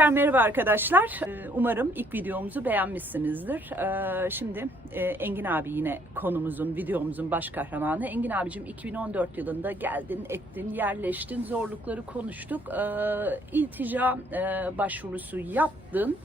Tekrar merhaba arkadaşlar. Ee, Umarım ilk videomuzu beğenmişsinizdir. Ee, Şimdi e, Engin abi yine konumuzun, videomuzun baş kahramanı. Engin abicim 2014 yılında geldin, ettin, yerleştin, zorlukları konuştuk. Ee, İltica e, başvurusu yaptın.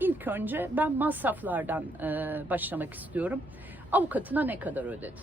İlk önce ben masraflardan e, başlamak istiyorum. Avukatına ne kadar ödedin?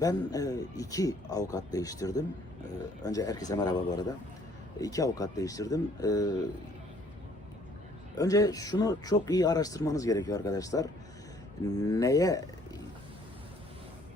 Ben iki avukat değiştirdim. Önce herkese merhaba bu arada. İki avukat değiştirdim. E, Önce şunu çok iyi araştırmanız gerekiyor arkadaşlar. Neye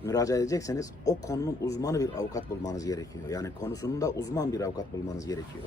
müracaat edecekseniz o konunun uzmanı bir avukat bulmanız gerekiyor. Yani konusunda uzman bir avukat bulmanız gerekiyor.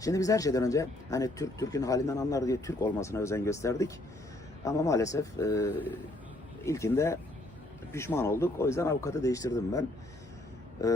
Şimdi biz her şeyden önce hani Türk Türk'ün halinden anlar diye Türk olmasına özen gösterdik. Ama maalesef e, ilkinde pişman olduk. O yüzden avukatı değiştirdim ben. Ee,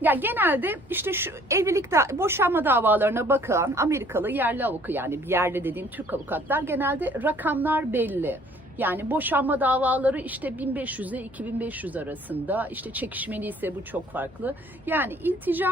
Ya genelde işte şu evlilik da boşanma davalarına bakan Amerikalı yerli avukat yani bir yerli dediğim Türk avukatlar genelde rakamlar belli. Yani boşanma davaları işte 1500 ile 2500 arasında işte çekişmeli ise bu çok farklı. Yani iltica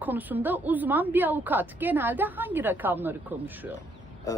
konusunda uzman bir avukat genelde hangi rakamları konuşuyor? e,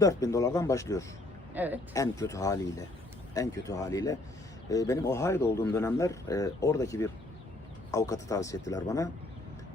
4000 dolardan başlıyor. Evet. En kötü haliyle. En kötü haliyle. E, benim Ohio'da olduğum dönemler e, oradaki bir avukatı tavsiye ettiler bana.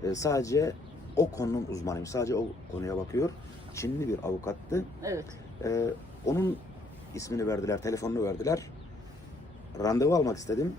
E, sadece o konunun uzmanıyım. Sadece o konuya bakıyor. Çinli bir avukattı. Evet. E, onun ismini verdiler, telefonunu verdiler. Randevu almak istedim.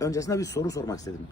Öncesinde bir soru sormak istedim.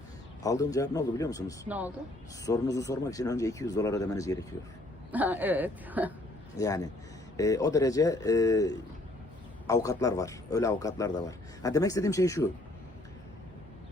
Aldığım cevap ne oldu biliyor musunuz? Ne oldu? Sorunuzu sormak için önce 200 dolar ödemeniz gerekiyor. evet. Yani e, o derece e, avukatlar var. Öyle avukatlar da var. Ha, demek istediğim şey şu.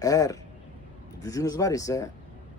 Eğer gücünüz var ise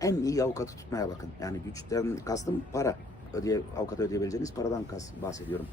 en iyi avukatı tutmaya bakın. Yani güçten kastım para. Ödeye, avukata ödeyebileceğiniz paradan kas, bahsediyorum.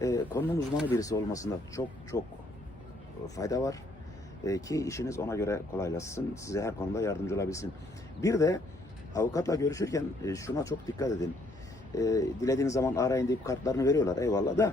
E, konunun uzmanı birisi olmasında çok çok fayda var. E, ki işiniz ona göre kolaylaşsın. Size her konuda yardımcı olabilsin. Bir de avukatla görüşürken e, şuna çok dikkat edin. E, dilediğiniz zaman arayın deyip kartlarını veriyorlar. Eyvallah da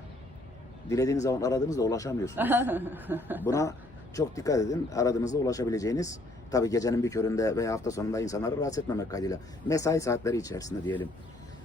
dilediğiniz zaman aradığınızda ulaşamıyorsunuz. Buna çok dikkat edin. Aradığınızda ulaşabileceğiniz tabi gecenin bir köründe veya hafta sonunda insanları rahatsız etmemek kaydıyla mesai saatleri içerisinde diyelim.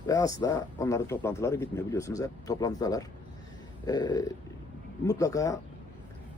Ve asla onların toplantıları bitmiyor biliyorsunuz hep toplantıdalar. E, mutlaka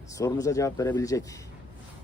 sorunuza cevap verebilecek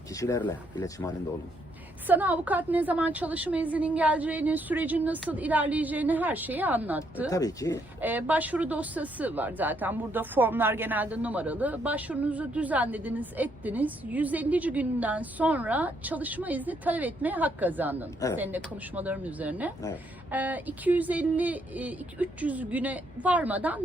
kişilerle iletişim halinde olun. Sana avukat ne zaman çalışma izninin geleceğini, sürecin nasıl ilerleyeceğini her şeyi anlattı. E, tabii ki Ee, başvuru dosyası var zaten. Burada formlar genelde numaralı. Başvurunuzu düzenlediniz, ettiniz. 150. günden sonra çalışma izni talep etmeye hak kazandın. Evet. Seninle konuşmalarım üzerine. evet. Ee, 250 e, 300 güne varmadan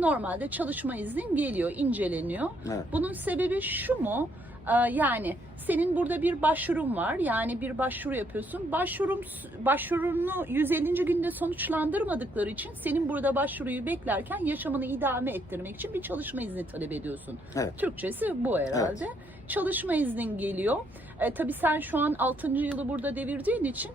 normalde çalışma iznin geliyor, inceleniyor. Evet. Bunun sebebi şu mu? Ee, Yani senin burada bir başvurun var. Yani bir başvuru yapıyorsun. Başvurum başvurunu 150. günde sonuçlandırmadıkları için senin burada başvuruyu beklerken yaşamını idame ettirmek için bir çalışma izni talep ediyorsun. Evet. Türkçesi bu herhalde. Çalışma iznin geliyor. E, tabii sen şu an 6. yılı burada devirdiğin için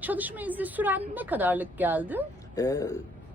çalışma izni süren ne kadarlık geldi? E,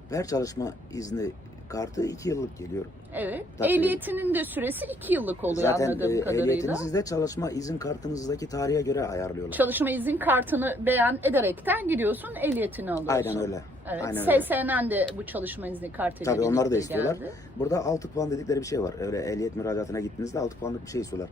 her çalışma izni kartı iki yıllık geliyor. Evet. Tabii. Ehliyetinin de süresi 2 yıllık oluyor Zaten anladığım e, kadarıyla. ehliyetinizi de çalışma izin kartınızdaki tarihe göre ayarlıyorlar. Çalışma izin kartını beyan ederekten gidiyorsun, ehliyetini alıyorsun. Aynen öyle. Evet. Aynen. SSN'den de bu çalışma izni kartıyla Tabii onları da istiyorlar. geldi. Burada 6 puan dedikleri bir şey var. Öyle ehliyet müracaatına gittiğinizde 6 puanlık bir şey istiyorlar.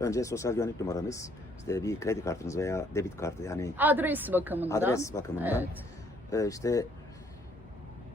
Önce sosyal güvenlik numaranız, işte bir kredi kartınız veya debit kartı yani Adres bakımından. adres bakımından. Evet. E, işte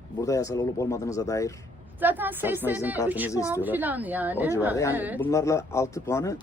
burada yasal olup olmadığınıza dair Zaten Çalışma izin SSN 3 kartınızı puan istiyorlar. falan yani. o civarda. Ha, Yani evet. bunlarla 6 puanı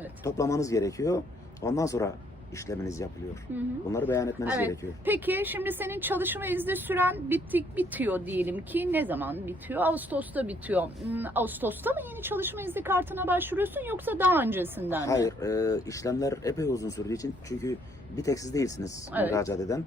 evet. toplamanız gerekiyor. Ondan sonra işleminiz yapılıyor. Hı hı. Bunları beyan etmeniz Evet. gerekiyor. Peki şimdi senin çalışma izni süren bittik bitiyor diyelim ki ne zaman bitiyor? Ağustos'ta bitiyor. Hmm, Ağustos'ta mı yeni çalışma izni kartına başvuruyorsun yoksa daha öncesinden mi? Hayır, e, işlemler epey uzun sürdüğü için çünkü bir tek siz değilsiniz Evet. müracaat eden.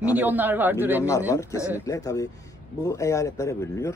Milyonlar vardır Milyonlar eminim. var kesinlikle. Tabii bu eyaletlere bölünüyor.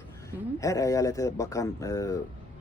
Her eyalete bakan e,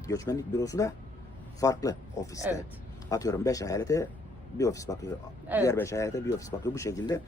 göçmenlik bürosu da farklı ofiste. Evet. Atıyorum 5 eyalete bir ofis bakıyor. Evet. Diğer 5 eyalete bir ofis bakıyor bu şekilde.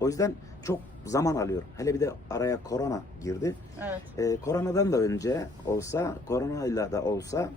O yüzden çok zaman alıyor. Hele bir de araya korona girdi. Evet. E, koronadan da önce olsa, koronayla da olsa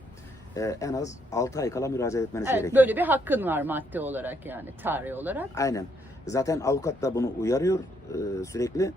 e, en az 6 ay kala müracaat etmeniz Evet, gerekiyor. böyle bir hakkın var madde olarak yani tarih olarak. Aynen. Zaten avukat da bunu uyarıyor e, sürekli.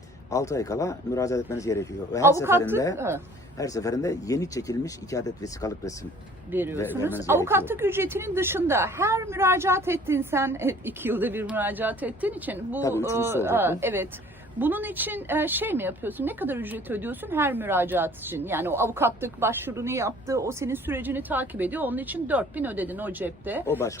6 ay kala müracaat etmeniz gerekiyor. Ve her Avukatlık seferinde ha, her seferinde yeni çekilmiş iki adet vesikalık resim. Ve- veriyorsunuz. vermeniz Avukatlık ücretinin dışında her müracaat ettiğin sen hep iki yılda bir müracaat ettiğin için bu Tabii e, evet. Bunun için e, şey mi yapıyorsun? Ne kadar ücret ödüyorsun her müracaat için? Yani o avukatlık başvurunu yaptı, o senin sürecini takip ediyor. Onun için 4000 ödedin o cepte. O başka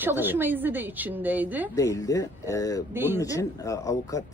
Çalışma izni de içindeydi. tabii. değildi. Ee, bunun Değildi. için e, avukat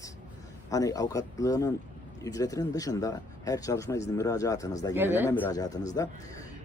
hani avukatlığının ücretinin dışında her çalışma izni müracaatınızda, yenileme Evet. müracaatınızda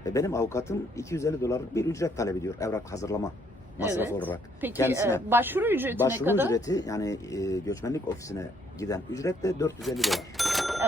e, benim avukatım 250 dolarlık bir ücret talep ediyor evrak hazırlama masrafı Evet. olarak. Peki Kendisine. e, başvuru ücreti Başvuru ne kadar? ücreti yani e, göçmenlik ofisine giden ücret de 450 dolar.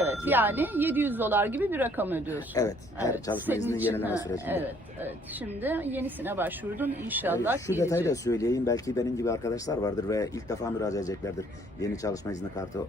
Evet yani 700 dolar gibi bir rakam ödüyorsun. Evet, her çalışma senin izni için, yenileme sürecinde. Evet, evet. Şimdi yenisine başvurdun inşallah Şu detayı da gelecek. söyleyeyim. Belki benim gibi arkadaşlar vardır ve ilk defa müracaat edeceklerdir. Yeni çalışma izni kartı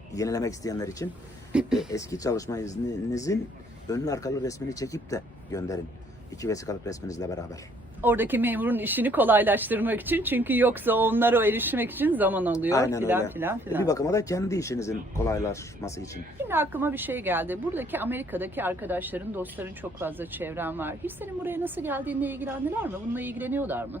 yenilemek isteyenler için. E, Eski çalışma izninizin önlü arkalı resmini çekip de gönderin. İki vesikalık resminizle beraber. Oradaki memurun işini kolaylaştırmak için çünkü yoksa onlara erişmek için zaman alıyor Aynen filan öyle. filan Bir filan. bakıma da kendi işinizin kolaylaşması için. Şimdi aklıma bir şey geldi. Buradaki Amerika'daki arkadaşların, dostların çok fazla çevren var. Hiç senin buraya nasıl geldiğinle ilgilendiler mi? Bununla ilgileniyorlar mı?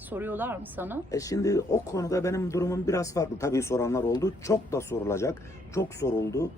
Soruyorlar mı sana? E şimdi o konuda benim durumum biraz farklı. Tabii soranlar oldu. Çok da sorulacak. Çok soruldu.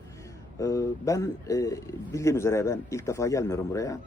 Ee, Ben e, bildiğin üzere ben ilk defa gelmiyorum buraya.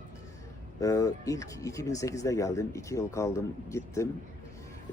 Ee, İlk 2008'de geldim. iki yıl kaldım. Gittim.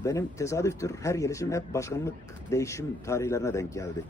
Benim tesadüftür her gelişim hep başkanlık değişim tarihlerine denk geldi.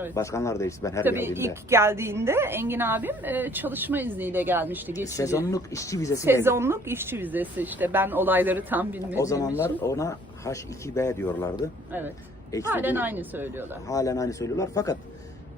Evet. Başkanlar değişti ben her Tabii geldiğimde. ilk geldiğinde Engin abim e, çalışma izniyle gelmişti. Geçici. Sezonluk işçi vizesi Sezonluk işçi vizesi işte. Ben olayları tam bilmediğim O zamanlar için. ona H2B diyorlardı. Evet. H2B Halen aynı söylüyorlar. halen aynı söylüyorlar. Fakat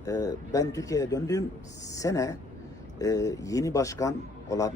e, ben Türkiye'ye döndüğüm sene e, yeni başkan olan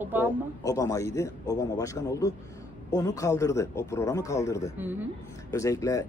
Obama. o- Obama'ydı. Obama başkan oldu. Onu kaldırdı. O programı kaldırdı. Hı hı. Özellikle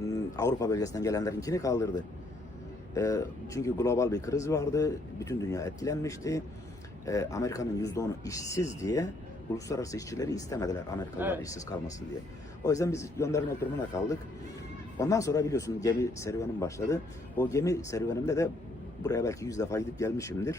m, Avrupa bölgesinden gelenlerinkini kaldırdı. E, çünkü global bir kriz vardı. Bütün dünya etkilenmişti. E, Amerika'nın %10'u işsiz diye uluslararası işçileri istemediler Amerikalılar Evet. işsiz kalmasın diye. O yüzden biz gönderme durumuna kaldık. Ondan sonra biliyorsun gemi serüvenim başladı. O gemi serüvenimde de buraya belki yüz defa gidip gelmişimdir.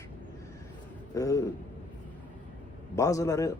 Ee, bazıları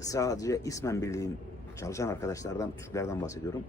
sadece ismen bildiğim çalışan arkadaşlardan, Türklerden bahsediyorum.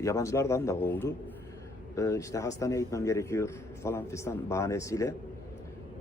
Yabancılardan da oldu. Ee, işte hastaneye gitmem gerekiyor falan fistan bahanesiyle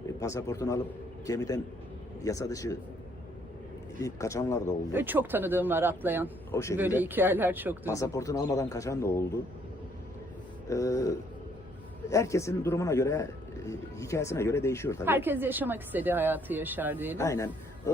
e, pasaportunu alıp gemiden yasa dışı deyip kaçanlar da oldu. Ve Çok tanıdığım var atlayan. O şekilde. Böyle hikayeler çok duydum. Pasaportunu almadan kaçan da oldu. Ee, herkesin durumuna göre, e, hikayesine göre değişiyor tabii. Herkes yaşamak istediği hayatı yaşar diyelim. Aynen. Ee,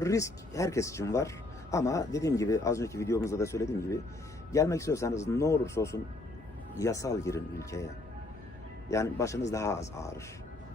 risk herkes için var. Ama dediğim gibi az önceki videomuzda da söylediğim gibi gelmek istiyorsanız ne olursa olsun yasal girin ülkeye. Yani başınız daha az ağrır.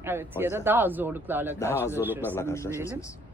Evet O ya da daha az zorluklarla Daha az zorluklarla karşılaşırsınız diyelim.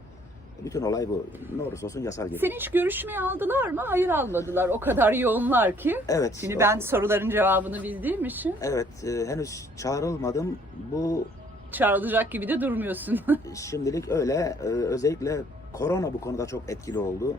Bütün olay bu. Ne olursa olsun yasal girin. Seni hiç görüşmeye aldılar mı? Hayır almadılar. O kadar yoğunlar ki. Evet. Şimdi o- ben soruların cevabını bildiğim için Evet, e, henüz çağrılmadım. Bu çağrılacak gibi de durmuyorsun. Şimdilik öyle. Ee, özellikle korona bu konuda çok etkili oldu.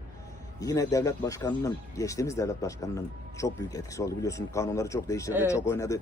Yine devlet başkanının, geçtiğimiz devlet başkanının çok büyük etkisi oldu biliyorsun. Kanunları çok değiştirdi, Evet. çok oynadı.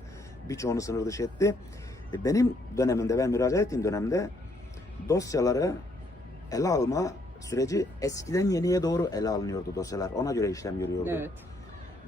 Birçoğunu sınır dışı etti. E, Benim dönemimde, ben müracaat ettiğim dönemde dosyaları ele alma süreci eskiden yeniye doğru ele alınıyordu dosyalar. Ona göre işlem görüyordu. evet.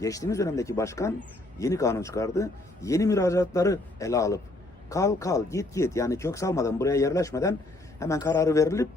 Geçtiğimiz dönemdeki başkan yeni kanun çıkardı. Yeni müracaatları ele alıp kal kal git git yani kök salmadan buraya yerleşmeden hemen kararı verilip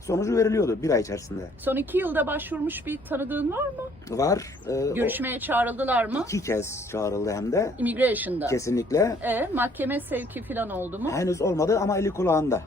sonucu veriliyordu bir ay içerisinde. Son iki yılda başvurmuş bir tanıdığın var mı? Var. e, o Görüşmeye çağrıldılar mı? iki kez çağrıldı hem de. Immigration'da. Kesinlikle. E, mahkeme sevki falan oldu mu? Henüz olmadı ama eli kulağında.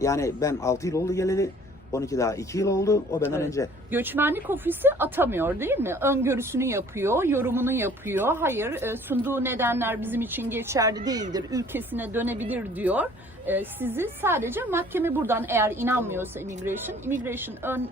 Yani ben 6 yıl oldu geleli. 12 daha 2 yıl oldu. O benden Evet. önce. Göçmenlik ofisi atamıyor değil mi? Öngörüsünü yapıyor, yorumunu yapıyor. Hayır, e, sunduğu nedenler bizim için geçerli değildir. Ülkesine dönebilir diyor. E, Sizi sadece mahkeme buradan eğer inanmıyorsa immigration, immigration ön e,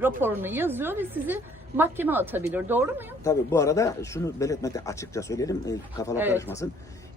raporunu yazıyor ve sizi mahkeme atabilir. Doğru muyum? Tabii bu arada şunu belirtmekte açıkça söyleyelim. e, kafalar Evet. karışmasın.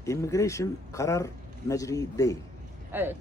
Immigration karar mecri değil. Evet.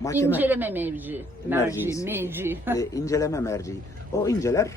Mahkeme İnceleme mevci. Merci, mevci. e, inceleme merciği. O inceler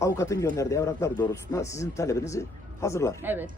avukatın gönderdiği evraklar doğrultusunda sizin talebinizi hazırlar. evet.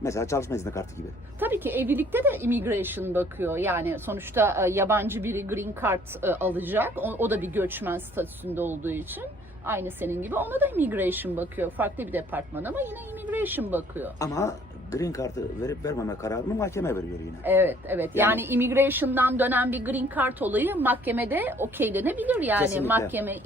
Mesela çalışma izni kartı gibi. Tabii ki evlilikte de immigration bakıyor. Yani sonuçta e, yabancı biri green card e, alacak. O, o da bir göçmen statüsünde olduğu için. Aynı senin gibi. Ona da immigration bakıyor. Farklı bir departman ama yine immigration bakıyor. Ama green kartı verip vermeme kararını mahkeme veriyor yine. Evet, evet. Yani, Yani- immigration'dan dönen bir green card olayı mahkemede okeylenebilir. Yani Kesinlikle. mahkeme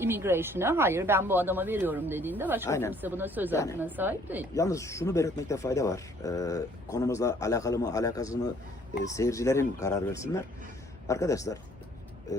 immigration'a hayır ben bu adama veriyorum dediğinde başka Aynen. kimse buna söz Yani- hakkına sahip değil. Yalnız şunu belirtmekte fayda var. Ee, konumuzla alakalı mı alakasız mı e, seyircilerin karar versinler. Arkadaşlar, e,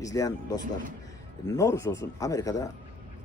izleyen dostlar, ne olursa olsun Amerika'da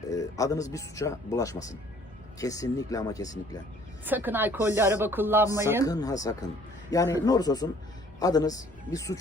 e, adınız bir suça bulaşmasın. Kesinlikle ama kesinlikle. Sakın alkollü araba kullanmayın. Sakın ha sakın. Yani ne olursa olsun adınız bir suç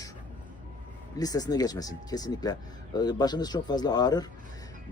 listesine geçmesin. Kesinlikle. Ee, Başınız çok fazla ağrır.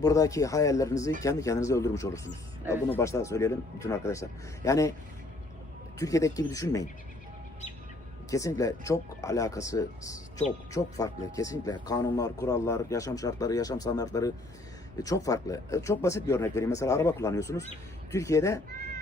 Buradaki hayallerinizi kendi kendinize öldürmüş olursunuz. Evet. Bunu başta söyleyelim bütün arkadaşlar. Yani Türkiye'deki gibi düşünmeyin. Kesinlikle çok alakası çok çok farklı. Kesinlikle kanunlar, kurallar, yaşam şartları, yaşam standartları e, çok farklı. E, Çok basit bir örnek vereyim. Mesela araba kullanıyorsunuz. Türkiye'de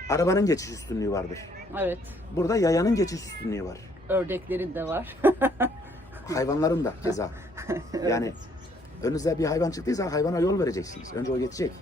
arabanın geçiş üstünlüğü vardır. Evet. Burada yayanın geçiş üstünlüğü var. Ördeklerin de var. Hayvanların da keza. Yani önünüze bir hayvan çıktıysa hayvana yol vereceksiniz. Önce o geçecek.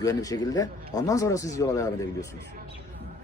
Güvenli bir şekilde. Ondan sonra siz yola devam edebiliyorsunuz.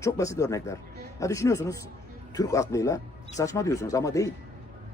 Çok basit örnekler. Ha düşünüyorsunuz Türk aklıyla saçma diyorsunuz ama değil.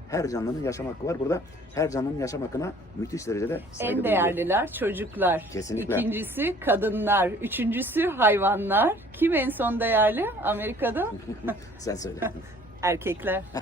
Her canlının yaşam hakkı var. Burada her canlının yaşam hakkına müthiş derecede saygı En duyuluyor. değerliler çocuklar. Kesinlikle. İkincisi kadınlar. Üçüncüsü hayvanlar. Kim en son değerli Amerika'da? Sen söyle. Erkekler.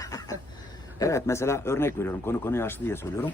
Evet mesela örnek veriyorum konu konuyu açtı diye söylüyorum.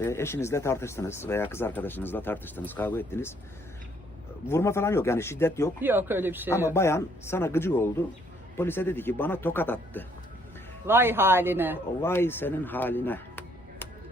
Ee, eşinizle tartıştınız veya kız arkadaşınızla tartıştınız, kavga ettiniz. Vurma falan yok yani şiddet yok. Yok öyle bir şey Ama yok. bayan sana gıcık oldu. Polise dedi ki bana tokat attı. Vay haline. Vay senin haline.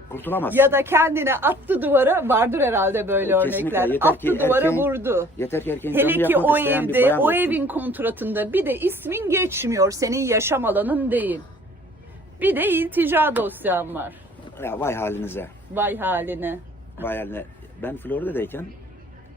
Kurtulamazsın. Ya da kendine attı duvara vardır herhalde böyle Kesinlikle. örnekler. Yeter attı ki duvara erkeğin- vurdu. Yeter ki erkeğin canını Hele ki yakmak o isteyen bir evde, bayan o olsun. evin kontratında bir de ismin geçmiyor. Senin yaşam alanın değil. Bir de iltica dosyan var. Ya vay halinize. Vay haline. Vay haline. Ben Florida'dayken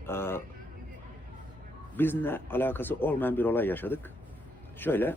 e, bizimle alakası olmayan bir olay yaşadık. Şöyle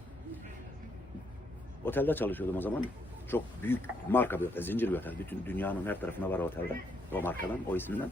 otelde çalışıyordum o zaman. Çok büyük marka bir otel, zincir bir otel. Bütün dünyanın her tarafına var o otelde. O markadan, o isimden.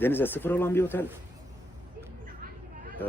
Denize sıfır olan bir otel. Ee,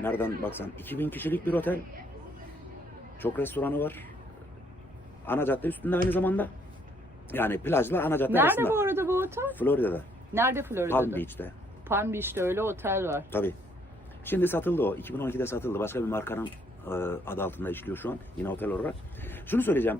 nereden baksan 2000 kişilik bir otel. Çok restoranı var. Ana cadde üstünde aynı zamanda. Yani plajla ana cadde Nerede arasında. bu arada bu otel? Florida'da. Nerede Florida'da? Palm Beach'te. Palm Beach'te öyle otel var. Tabii. Şimdi satıldı o. 2012'de satıldı. Başka bir markanın e, adı altında işliyor şu an. Yine otel olarak. Şunu söyleyeceğim.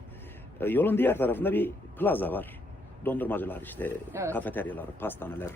E, yolun diğer tarafında bir plaza var. Dondurmacılar işte, Evet. kafeteryalar, pastaneler,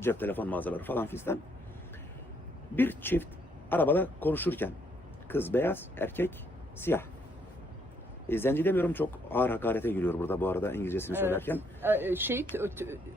cep telefon mağazaları falan fistan. Bir çift arabada konuşurken kız beyaz, erkek siyah. E, zenci demiyorum çok ağır hakarete giriyor burada bu arada İngilizcesini Evet. söylerken. Ee, Şey,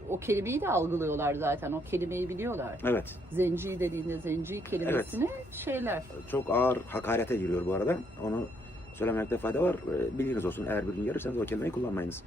o kelimeyi de algılıyorlar zaten. O kelimeyi biliyorlar. Evet. Zenci dediğinde zenci kelimesini şeyler. çok ağır hakarete giriyor bu arada. Onu söylemekte fayda var. Ee, Bilginiz olsun. Eğer bir gün görürseniz o kelimeyi kullanmayınız.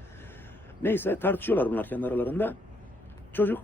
Neyse tartışıyorlar bunlar kendi aralarında. Çocuk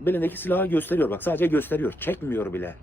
belindeki silahı gösteriyor. Bak sadece gösteriyor. Çekmiyor bile.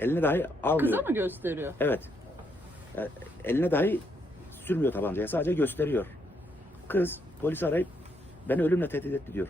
Eline dahi almıyor. Kıza mı gösteriyor? Evet. Eline dahi sürmüyor tabancaya. Sadece gösteriyor. Kız polisi arayıp beni ölümle tehdit etti diyor.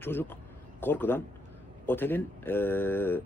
Çocuk korkudan otelin eee,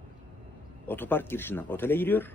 otopark girişinden otele giriyor.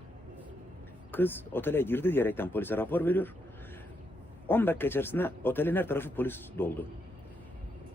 Kız otele girdi diyerekten polise rapor veriyor. 10 dakika içerisinde otelin her tarafı polis doldu.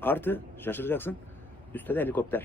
Artı şaşıracaksın üstte de helikopter.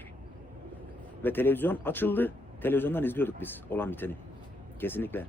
Ve televizyon açıldı. Televizyondan izliyorduk biz olan biteni. Kesinlikle.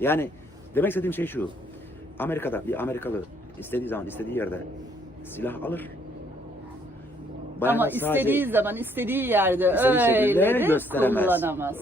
Yani demek istediğim şey şu. Amerika'da bir Amerikalı istediği zaman istediği yerde silah alır. Bayana Ama istediği zaman istediği yerde istediği öyle gösteremez. kullanamaz.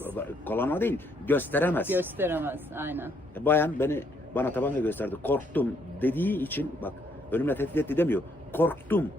Kullanma değil, gösteremez. Gösteremez aynen. Bayan beni bana tabanca gösterdi. Korktum dediği için bak ölümle tehdit etti demiyor. Korktum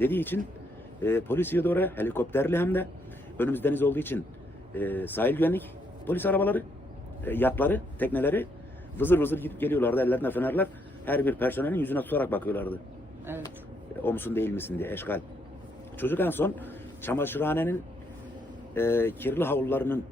dediği için e, polis yığdı oraya helikopterli hem de önümüz deniz olduğu için e, sahil güvenlik polis arabaları e, yatları tekneleri vızır vızır gidip geliyorlardı ellerine fenerler her bir personelin yüzüne tutarak bakıyorlardı. Evet. E, o musun değil misin diye eşgal. Çocuk en son çamaşırhanenin e, kirli havlularının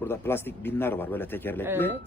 Burada plastik binler var böyle tekerlekli. Evet.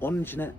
Onun içine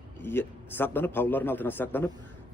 saklanıp havluların altına saklanıp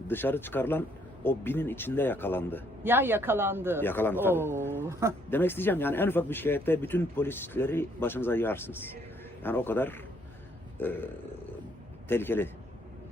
dışarı çıkarılan o binin içinde yakalandı. Ya yakalandı. Yakalandı tabii. Oo. Demek isteyeceğim yani en ufak bir şikayette bütün polisleri başınıza yığarsınız. Yani o kadar e, tehlikeli,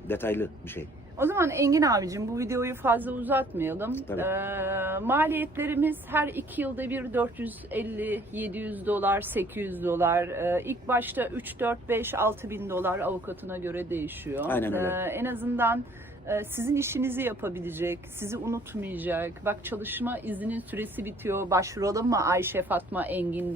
detaylı bir şey. O zaman Engin abicim bu videoyu fazla uzatmayalım. Tabii. Ee, maliyetlerimiz her iki yılda bir 450, 700 dolar, 800 dolar. Ee, ilk başta 3, 4, 5, 6 bin dolar avukatına göre değişiyor. Aynen öyle. Ee, en azından e, sizin işinizi yapabilecek, sizi unutmayacak. Bak çalışma izninin süresi bitiyor, başvuralım mı Ayşe Fatma Engin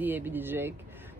diyebilecek.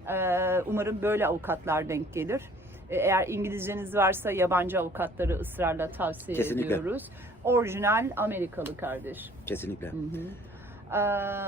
Ee, umarım böyle avukatlar denk gelir. E, Eğer İngilizceniz varsa yabancı avukatları ısrarla tavsiye Kesinlikle. ediyoruz. Orijinal Amerikalı kardeş. Kesinlikle. Ee,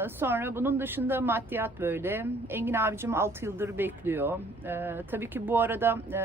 sonra bunun dışında maddiyat böyle. Engin abicim 6 yıldır bekliyor. Ee, tabii ki bu arada e,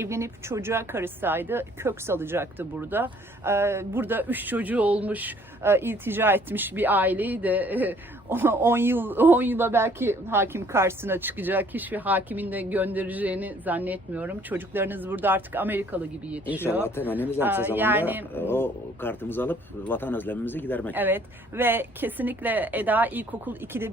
evlenip çocuğa karışsaydı kök salacaktı burada. Ee, burada 3 çocuğu olmuş, e, iltica etmiş bir aileyi de 10 yıl 10 yıla belki hakim karşısına çıkacak. Hiçbir hakimin de göndereceğini zannetmiyorum. Çocuklarınız burada artık Amerikalı gibi yetişiyor. İnşallah temennimiz en kısa zamanda yani- e, o kartımızı alıp vatan özlemimizi gidermek. Evet ve kesinlikle Eda ilkokul 2'de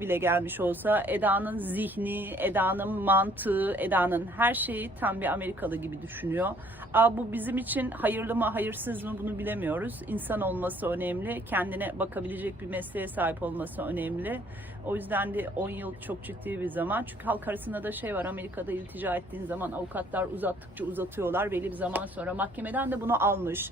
bile gelmiş olsa Eda'nın zihni, Eda'nın mantığı, Eda'nın her şeyi tam bir Amerikalı gibi düşünüyor. Aa, bu bizim için hayırlı mı hayırsız mı bunu bilemiyoruz. İnsan olması önemli. Kendine bakabilecek bir mesleğe sahip olması önemli. O yüzden de 10 yıl çok ciddi bir zaman. Çünkü halk arasında da şey var Amerika'da iltica ettiğin zaman avukatlar uzattıkça uzatıyorlar. Belli bir zaman sonra mahkemeden de bunu almış.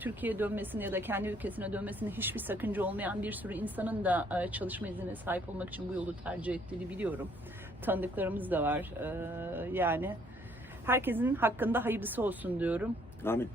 Türkiye'ye dönmesini ya da kendi ülkesine dönmesini hiçbir sakınca olmayan bir sürü insanın da e, çalışma iznine sahip olmak için bu yolu tercih ettiğini biliyorum. Tanıdıklarımız da var. Ee, yani herkesin hakkında hayırlısı olsun diyorum. Amin.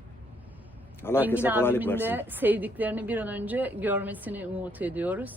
Allah Engin herkese kolaylık versin. de sevdiklerini bir an önce görmesini umut ediyoruz.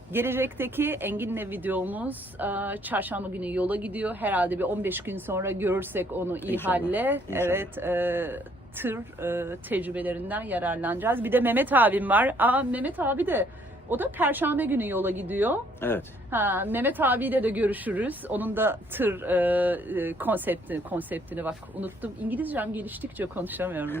Gelecekteki Engin'le videomuz e, çarşamba günü yola gidiyor. Herhalde bir 15 gün sonra görürsek onu İnşallah, ihalle. inşallah. Evet, e, tır e, tecrübelerinden yararlanacağız. Bir de Mehmet abim var. Aa Mehmet abi de o da perşembe günü yola gidiyor. Evet. Ha, Mehmet abiyle de görüşürüz. Onun da tır e, e, konsepti, konseptini bak unuttum. İngilizcem geliştikçe konuşamıyorum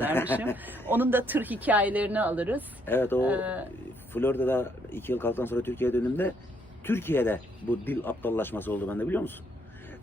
dermişim. Onun da tır hikayelerini alırız. Evet o Ee, Florida'da iki yıl kaldıktan sonra Türkiye'ye döndüğümde Türkiye'de bu dil aptallaşması oldu bende biliyor musun?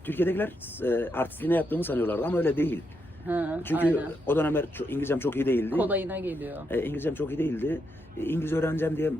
Türkiye'dekiler e, artistliğine yaptığımı sanıyorlardı ama öyle değil. Ha, Çünkü aynen. o dönemler İngilizcem çok iyi değildi. kolayına geliyor. E, İngilizcem çok iyi değildi. E, İngilizce öğreneceğim diye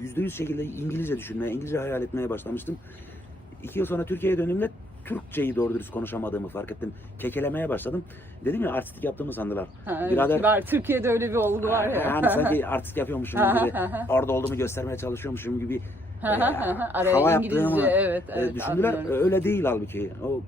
yüzde yüz şekilde İngilizce düşünmeye, İngilizce hayal etmeye başlamıştım. İki yıl sonra Türkiye'ye döndüğümde Türkçeyi doğru dürüst konuşamadığımı fark ettim. Kekelemeye başladım. Dedim ya artistik yaptığımı sandılar. Ha, evet, Birader var. Türkiye'de öyle bir olgu var ya. yani sanki artist yapıyormuşum gibi, orada olduğumu göstermeye çalışıyormuşum gibi e, Araya hava İngilizce, yaptığımı evet, e, evet, düşündüler. anlıyorum. Öyle değil halbuki. O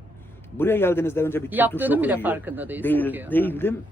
buraya geldiğinizde önce bir kültür Yaptığının şoku bile farkında Değil, ki. değildim.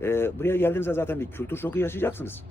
E, buraya geldiğinizde zaten bir kültür şoku yaşayacaksınız.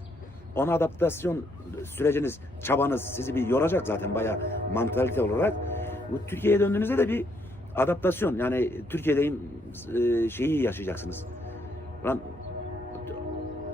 Ona adaptasyon süreciniz, çabanız sizi bir yoracak zaten bayağı mantalite olarak. Bu Türkiye'ye döndüğünüzde de bir adaptasyon yani Türkiye'deyim e, şeyi yaşayacaksınız. Lan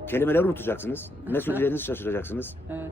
kelimeleri unutacaksınız. Ne söyleyeceğinizi şaşıracaksınız. Evet.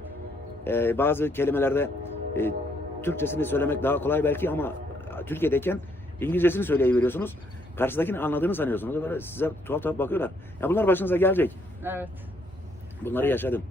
Ee, bazı kelimelerde e, Türkçesini söylemek daha kolay belki ama Türkiye'deyken İngilizcesini söyleyiveriyorsunuz. Karşıdakini anladığını sanıyorsunuz. Böyle size tuhaf tuhaf bakıyorlar. Ya bunlar başınıza gelecek. Evet. Bunları yaşadım.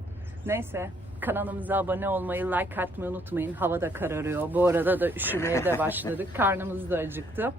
Neyse kanalımıza abone olmayı, like atmayı unutmayın. Hava da kararıyor. Bu arada da üşümeye de başladık. Karnımız da acıktı.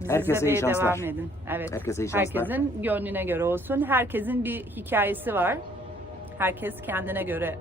Bizi Herkese iyi şanslar. devam edin. Evet. Herkese iyi şanslar. Herkesin gönlüne göre olsun. Herkesin bir hikayesi var. Herkes kendine göre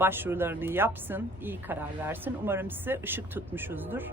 başvurularını yapsın, iyi karar versin. Umarım size ışık tutmuşuzdur.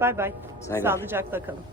Bay bay. Saygılar. Sağlıcakla kalın.